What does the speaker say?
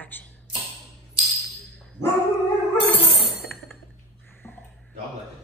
Action. Dog like it.